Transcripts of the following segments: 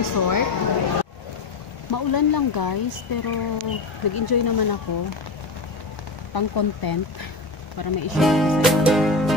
resort. Maulan lang guys, pero nag-enjoy naman ako. Pang content para may i-share ko sa inyo.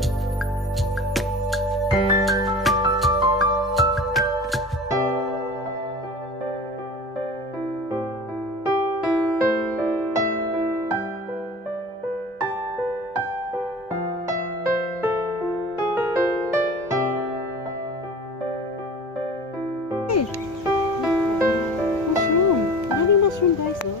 guys, oh.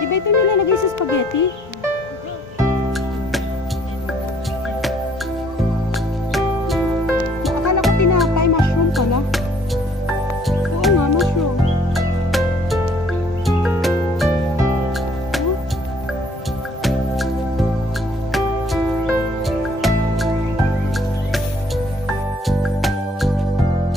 Di ba ito nilalagay sa spaghetti?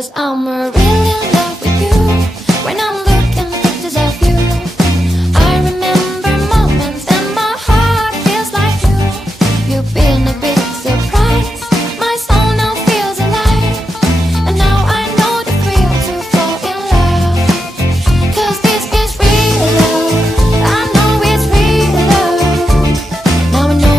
Cause I'm a really